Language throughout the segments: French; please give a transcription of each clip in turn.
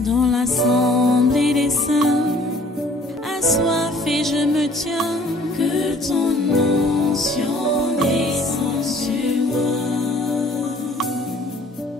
Dans l'assemblée des saints, assoiffé je me tiens, que ton onction descende sur moi.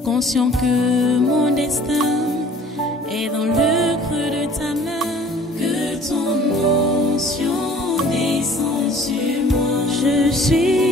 Conscient que mon destin est dans le creux de ta main, que ton onction descende sur moi. Je suis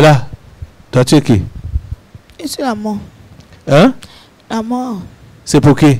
Là, toi tu es qui? Je suis la mort. Hein? La mort C'est pour qui?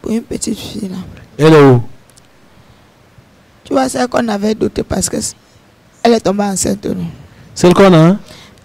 Pour une petite fille là. Elle est où? Tu vois, celle qu'on avait dotée parce que elle est tombée enceinte. Celle qu'on a hein?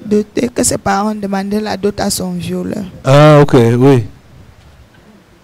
Dotée que ses parents demandaient la dot à son violeur. Ah, ok, oui.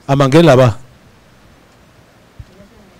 À Manguel là-bas.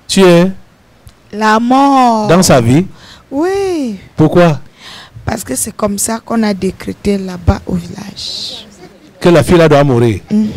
Tu es La mort. dans sa vie? Oui. Pourquoi? Parce que c'est comme ça qu'on a décrété là-bas au village. Que la fille là doit mourir. Mhm.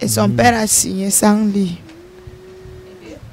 Et son père a signé sans lit.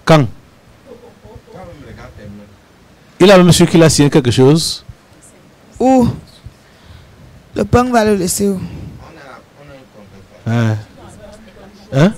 Quand? Il a même su qu'il a signé quelque chose. Où? Le pain va le laisser où? Hein Hein?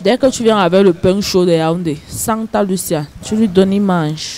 Dès que tu viens avec le pain chaud de Yaoundé, sans ta Lucia, tu lui donnes, il mange.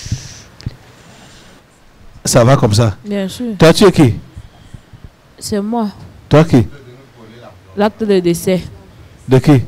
Ça va comme ça. Bien sûr. Toi, tu es qui? C'est moi. Toi qui? L'acte de décès. De qui?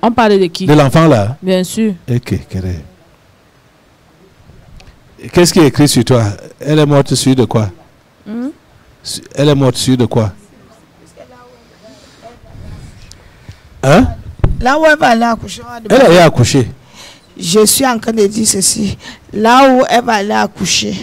On parle de qui? De l'enfant là? Bien sûr. Ok, Qu'est-ce qui est écrit sur toi? Elle est morte sur de quoi? Hmm? Elle est morte sur de quoi? Hein? Là où elle va aller accoucher, on va Elle est accouchée. Je suis en train de dire ceci. Là où elle va aller accoucher,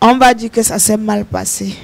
on va dire que ça s'est mal passé.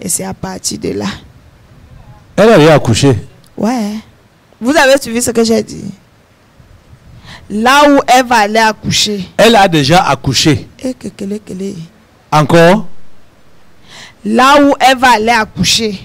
Et c'est à partir de là. Elle est accouchée. Ouais. Vous avez suivi ce que j'ai dit Là où elle va aller accoucher. Elle a déjà accouché. Eh, kekele, kele. Encore? Là où elle va aller accoucher,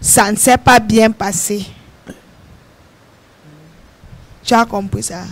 ça ne s'est pas bien passé. Tu as compris ça?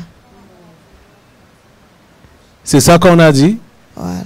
C'est ça qu'on a dit Voilà.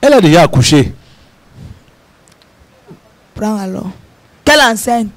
Elle a déjà accouché. Prends alors. Quelle enceinte?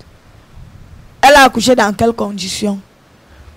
Elle a accouché dans quelles conditions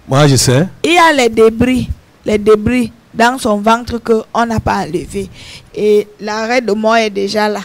Moi, je sais. Il y a les débris, les débris dans son ventre qu'on n'a pas enlevé. Et l'arrêt de mort est déjà là.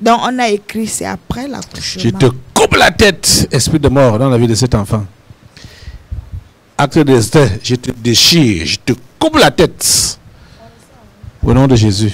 Donc on a écrit, c'est après Je l'accouchement. te coupe la tête, esprit de mort, dans la vie de cet enfant. Je te déchire, je te coupe la tête. Au nom de Jésus.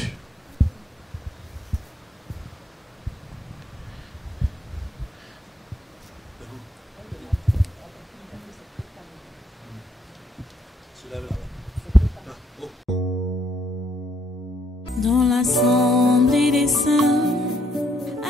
Dans l'assemblée des saints,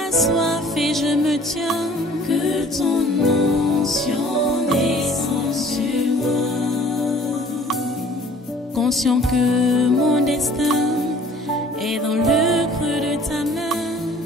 assoiffé, je me tiens, que ton onction Que mon destin est dans le creux de ta main,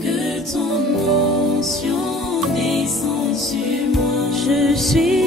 que ton onction descend sur moi. Je suis